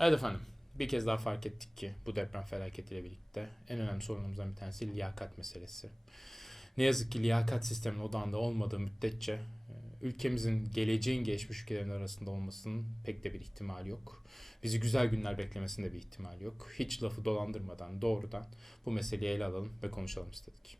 Evet efendim. Bir kez daha fark ettik ki bu deprem felaketiyle birlikte en önemli sorunumuzdan bir tanesi liyakat meselesi. Ne yazık ki liyakat sisteminin odağında olmadığı müddetçe e, ülkemizin geleceğin gelişmiş ülkelerin arasında olmasının pek de bir ihtimali yok. Bizi güzel günler beklemesinde bir ihtimal yok. Hiç lafı dolandırmadan doğrudan bu meseleyi ele alalım ve konuşalım istedik.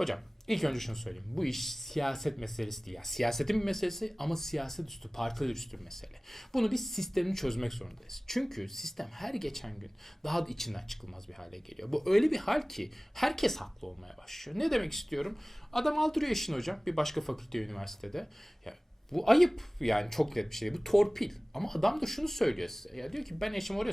Hocam ilk önce şunu söyleyeyim. Bu iş siyaset meselesi değil. Yani siyasetin bir meselesi ama siyaset üstü, partiler üstü bir mesele. Bunu biz sistemini çözmek zorundayız. Çünkü sistem her geçen gün daha da içinden çıkılmaz bir hale geliyor. Bu öyle bir hal ki herkes haklı olmaya başlıyor. Ne demek istiyorum? Adam aldırıyor eşini hocam bir başka fakülte üniversitede. Ya bu ayıp yani çok net bir şey. Bu torpil. Ama adam da şunu söylüyor size. Ya diyor ki ben eşimi oraya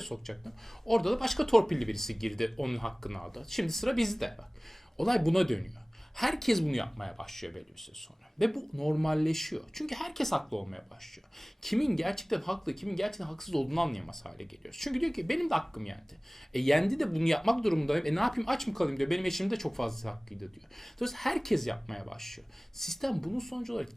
sokacaktım. Orada da başka torpilli birisi girdi. Onun hakkını aldı. Şimdi sıra bizde. Bak. Olay buna dönüyor. Herkes bunu yapmaya başlıyor belli bir süre sonra. Ve bu normalleşiyor. Çünkü herkes haklı olmaya başlıyor. Kimin gerçekten haklı, kimin gerçekten haksız olduğunu anlayamaz hale geliyoruz. Çünkü diyor ki benim de hakkım yendi. E yendi de bunu yapmak durumundayım. E ne yapayım aç mı kalayım diyor. Benim eşim de çok fazla hakkıydı diyor. Dolayısıyla herkes yapmaya başlıyor. Sistem bunun sonucu olarak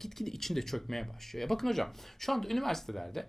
gitgide içinde çökmeye başlıyor. Ya bakın hocam şu anda üniversitelerde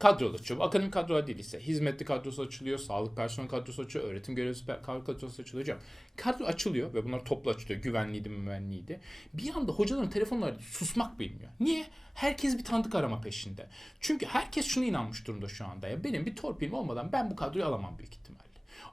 kadrolar açıyor. Bu akademik kadrolar değil ise hizmetli kadrosu açılıyor, sağlık personel kadrosu açılıyor, öğretim görevlisi kadrosu açılıyor hocam. Kadro açılıyor ve bunlar toplu açılıyor. Güvenliydi, müvenliydi. Bir anda hocaların telefonları susmak bilmiyor. Niye? Herkes bir tanıdık arama peşinde. Çünkü herkes şuna inanmış durumda şu anda. Ya benim bir torpilim olmadan ben bu kadroyu alamam büyük ihtimalle.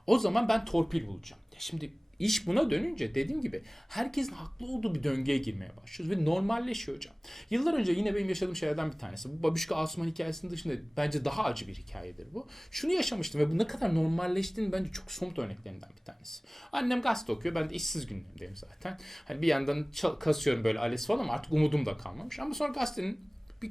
O zaman ben torpil bulacağım. Ya şimdi İş buna dönünce dediğim gibi herkesin haklı olduğu bir döngüye girmeye başlıyoruz ve normalleşiyor hocam. Yıllar önce yine benim yaşadığım şeylerden bir tanesi. Bu Babişka Asuman hikayesinin dışında bence daha acı bir hikayedir bu. Şunu yaşamıştım ve bu ne kadar normalleştiğini bence çok somut örneklerinden bir tanesi. Annem gazete okuyor. Ben de işsiz günlerimdeyim zaten. Hani bir yandan kasıyorum böyle ailesi falan ama artık umudum da kalmamış. Ama sonra gazetenin bir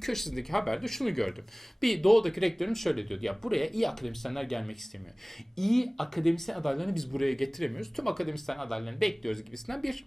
köşesindeki haberde şunu gördüm. Bir doğudaki rektörüm şöyle diyordu. Ya buraya iyi akademisyenler gelmek istemiyor. İyi akademisyen adaylarını biz buraya getiremiyoruz. Tüm akademisyen adaylarını bekliyoruz gibisinden bir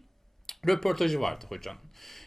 röportajı vardı hocanın.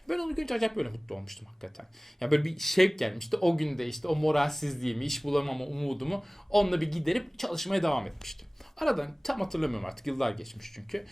Ben onu görünce acayip böyle mutlu olmuştum hakikaten. Ya böyle bir şevk gelmişti. O günde işte o moralsizliğimi, iş bulamama umudumu onunla bir giderip çalışmaya devam etmiştim. Aradan tam hatırlamıyorum artık yıllar geçmiş çünkü.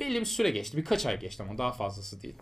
Belli bir süre geçti. Birkaç ay geçti ama daha fazlası değil.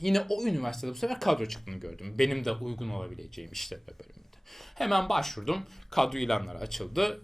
Yine o üniversitede bu sefer kadro çıktığını gördüm. Benim de uygun olabileceğim işletme bölümünde. Hemen başvurdum. Kadro ilanları açıldı.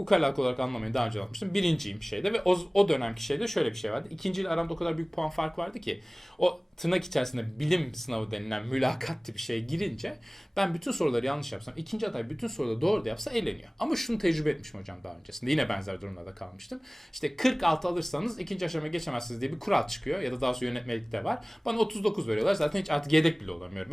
Ukalalık olarak anlamayı daha önce anlatmıştım. Birinciyim şeyde ve o, o dönemki şeyde şöyle bir şey vardı. İkinci ile aramda o kadar büyük puan fark vardı ki o tırnak içerisinde bilim sınavı denilen mülakat tipi şeye girince ben bütün soruları yanlış yapsam ikinci aday bütün soruları doğru da yapsa eğleniyor. Ama şunu tecrübe etmişim hocam daha öncesinde. Yine benzer durumlarda kalmıştım. İşte 46 alırsanız ikinci aşamaya geçemezsiniz diye bir kural çıkıyor ya da daha sonra yönetmelikte var. Bana 39 veriyorlar. Zaten hiç artık yedek bile olamıyorum.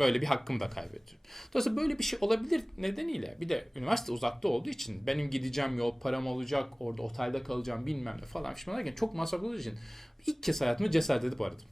Böyle bir hakkımı da kaybediyorum. Dolayısıyla böyle bir şey olabilir nedeniyle bir de üniversite uzakta olduğu için benim gideceğim yol param olacak orada otelde kalacağım bilmem ne falan fişman derken çok masraflı olduğu için ilk kez hayatımı cesaret edip aradım.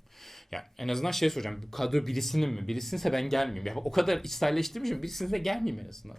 Yani en azından şey soracağım. Kadro birisinin mi? Birisinse ben gelmeyeyim. Ya o kadar içselleştirmişim. Birisinse gelmeyeyim en azından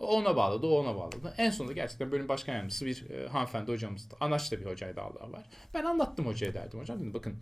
ona bağladı, ona bağladı. En sonunda gerçekten bölüm başkan yardımcısı bir e, hanımefendi hocamızdı. Anaç'ta bir hocaydı Allah var. Ben anlattım hocaya derdim. Hocam dedim bakın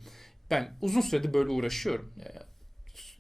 ben uzun süredir böyle uğraşıyorum. E,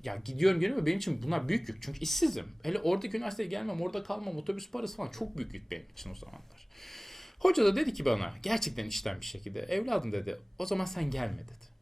ya gidiyorum geliyorum benim için bunlar büyük yük. Çünkü işsizim. Hele oradaki üniversiteye gelmem, orada kalmam, otobüs parası falan çok büyük yük benim için o zamanlar. Hoca da dedi ki bana gerçekten içten bir şekilde evladım dedi o zaman sen gelme dedi.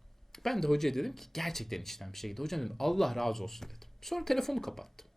Ben de hocaya dedim ki gerçekten içten bir şekilde hocam dedim Allah razı olsun dedim. Sonra telefonu kapattım.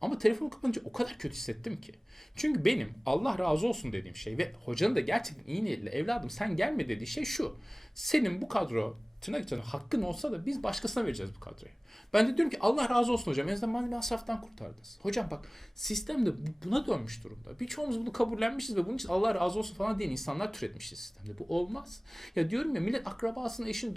Ama telefonu kapatınca o kadar kötü hissettim ki. Çünkü benim Allah razı olsun dediğim şey ve hocanın da gerçekten iyi niyetli evladım sen gelme dediği şey şu. Senin bu kadro tırnak içinde hakkın olsa da biz başkasına vereceğiz bu kadroyu. Ben de diyorum ki Allah razı olsun hocam. En azından beni masraftan kurtardınız. Hocam bak sistem de buna dönmüş durumda. Birçoğumuz bunu kabullenmişiz ve bunun için Allah razı olsun falan diyen insanlar türetmişiz sistemde. Bu olmaz. Ya diyorum ya millet akrabasını, eşini,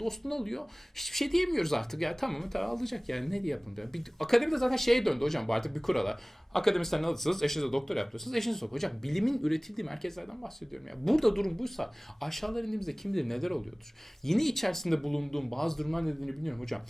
dostunu alıyor. Hiçbir şey diyemiyoruz artık. Ya tamam tamam alacak yani ne diye yapın diyor. Bir, akademide zaten şeye döndü hocam bu artık bir kurala. Akademisyen alırsınız, eşinize doktor yaptırırsınız, eşinizi sok. Hocam bilimin üretildiği merkezlerden bahsediyorum ya. Burada durum buysa aşağılara indiğimizde kim bilir neler oluyordur. Yine içerisinde bulunduğum bazı durumlar nedeni bilmiyorum hocam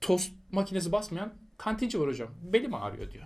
tost makinesi basmayan kantinci var hocam. Belim ağrıyor diyor.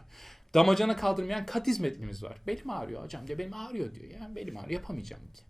Damacana kaldırmayan kat hizmetlimiz var. Belim ağrıyor hocam diyor. Benim ağrıyor diyor. Yani belim ağrıyor yapamayacağım diyor.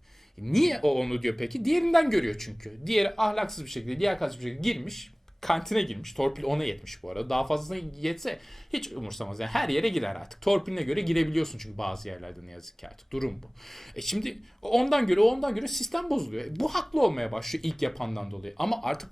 Niye o onu diyor peki? Diğerinden görüyor çünkü. Diğeri ahlaksız bir şekilde, liyakatsız bir şekilde girmiş. Kantine girmiş. Torpil ona yetmiş bu arada. Daha fazlasına yetse hiç umursamaz. Yani her yere girer artık. Torpiline göre girebiliyorsun çünkü bazı yerlerde ne yazık ki artık. Durum bu. E şimdi ondan göre ondan göre sistem bozuluyor. E bu haklı olmaya başlıyor ilk yapandan dolayı. Ama artık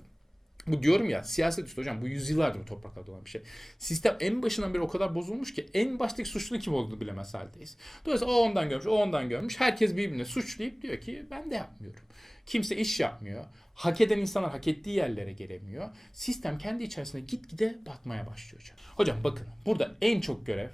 Bu diyorum ya siyaset üstü hocam bu yüzyıllardır bu topraklarda olan bir şey. Sistem en başından beri o kadar bozulmuş ki en baştaki suçlu kim olduğunu bilemez haldeyiz. Dolayısıyla o ondan görmüş, o ondan görmüş. Herkes birbirine suçlayıp diyor ki ben de yapmıyorum. Kimse iş yapmıyor. Hak eden insanlar hak ettiği yerlere gelemiyor. Sistem kendi içerisinde gitgide batmaya başlıyor hocam. Hocam bakın burada en çok görev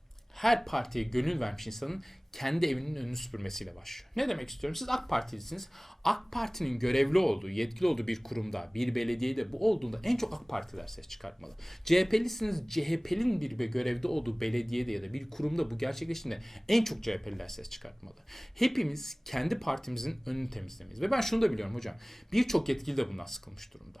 her partiye gönül vermiş insanın kendi evinin önünü süpürmesiyle başlıyor. Ne demek istiyorum? Siz AK Partilisiniz. AK Parti'nin görevli olduğu, yetkili olduğu bir kurumda, bir belediyede bu olduğunda en çok AK Partiler ses çıkartmalı. CHP'lisiniz. CHP'nin bir görevde olduğu belediyede ya da bir kurumda bu gerçekleştiğinde en çok CHP'liler ses çıkartmalı. Hepimiz kendi partimizin önünü temizlemeliyiz. Ve ben şunu da biliyorum hocam. Birçok yetkili de bundan sıkılmış durumda.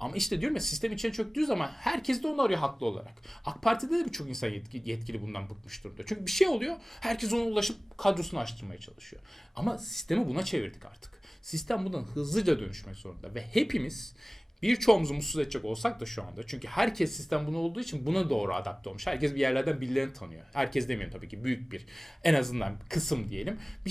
Ama işte diyorum ya sistem içine çöktüğü zaman herkes de onu arıyor haklı olarak. AK Parti'de de birçok insan yetki- yetkili bundan bıkmış durumda. Çünkü bir şey oluyor herkes ona ulaşıp kadrosunu açtırmaya çalışıyor. Ama sistemi buna çevirdik artık. Sistem bundan hızlıca dönüşmek zorunda ve hepimiz birçoğumuzu mutsuz edecek olsak da şu anda. Çünkü herkes sistem bunu olduğu için buna doğru adapte olmuş. Herkes bir yerlerden birilerini tanıyor. Herkes demiyorum tabii ki büyük bir en azından kısım diyelim. Bir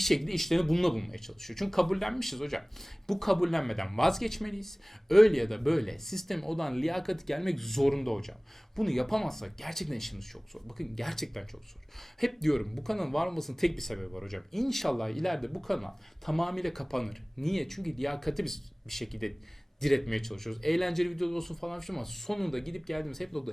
şekilde işlerini bununla bulmaya çalışıyor. Çünkü kabullenmişiz hocam. Bu kabullenmeden vazgeçmeliyiz. Öyle ya da böyle sistem olan liyakati gelmek zorunda hocam. Bunu yapamazsak gerçekten işimiz çok zor. Bakın gerçekten çok zor. Hep diyorum bu kanalın var olmasının tek bir sebebi var hocam. İnşallah ileride bu kanal tamamıyla kapanır. Niye? Çünkü liyakati biz bir şekilde diretmeye çalışıyoruz. Eğlenceli videolar olsun falan filan ama sonunda gidip geldiğimiz hep nokta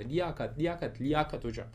liyakat, liyakat, liyakat hocam.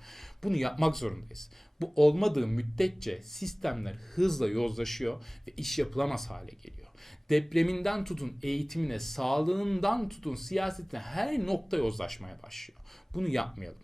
Bunu yapmak zorundayız. Bu olmadığı müddetçe sistemler hızla yozlaşıyor ve iş yapılamaz hale geliyor. Depreminden tutun eğitimine, sağlığından tutun siyasetine her nokta yozlaşmaya başlıyor. Bunu yapmayalım.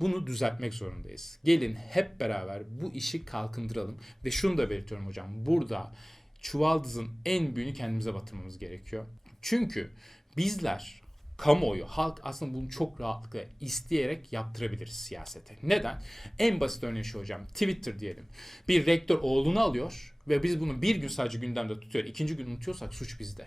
Bunu düzeltmek zorundayız. Gelin hep beraber bu işi kalkındıralım ve şunu da belirtiyorum hocam. Burada çuvaldızın en büyüğünü kendimize batırmamız gerekiyor. Çünkü bizler kamuoyu, halk aslında bunu çok rahatlıkla isteyerek yaptırabiliriz siyasete. Neden? En basit örneği şu hocam. Twitter diyelim. Bir rektör oğlunu alıyor ve biz bunu bir gün sadece gündemde tutuyor. ikinci gün unutuyorsak suç bizde.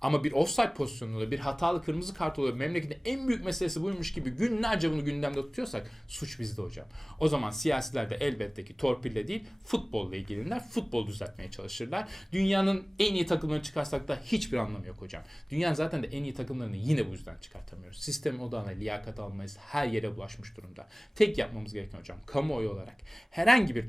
Ama bir offside pozisyonunda bir hatalı kırmızı kart oluyor. Memleketin en büyük meselesi buymuş gibi günlerce bunu gündemde tutuyorsak suç bizde hocam. O zaman siyasiler de elbette ki torpille değil futbolla ilgilenirler. Futbol düzeltmeye çalışırlar. Dünyanın en iyi takımlarını çıkarsak da hiçbir anlamı yok hocam. Dünyanın zaten de en iyi takımlarını yine bu yüzden çıkartamıyoruz. Sistemin odağına liyakat almayız. Her yere bulaşmış durumda. Tek yapmamız gereken hocam kamuoyu olarak herhangi bir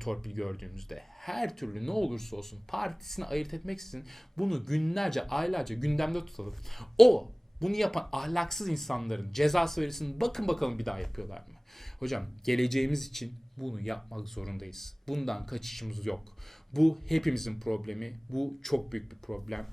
torpil gördüğümüzde her türlü ne olursa olsun partisini ayırt etmeksizin bunu günlerce, aylarca gündemde tutalım. O bunu yapan ahlaksız insanların cezası verilsin. Bakın bakalım bir daha yapıyorlar mı? Hocam geleceğimiz için bunu yapmak zorundayız. Bundan kaçışımız yok. Bu hepimizin problemi. Bu çok büyük bir problem.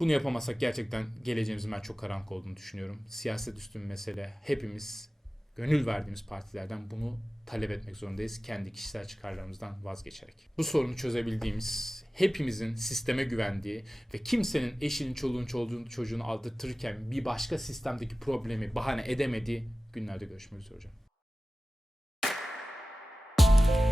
Bunu yapamazsak gerçekten geleceğimizin ben çok karanlık olduğunu düşünüyorum. Siyaset üstü bir mesele. Hepimiz gönül verdiğimiz partilerden bunu talep etmek zorundayız kendi kişisel çıkarlarımızdan vazgeçerek. Bu sorunu çözebildiğimiz, hepimizin sisteme güvendiği ve kimsenin eşinin, çoluğun, çoluğun çocuğunu aldırtırken bir başka sistemdeki problemi bahane edemediği günlerde görüşmek üzere hocam.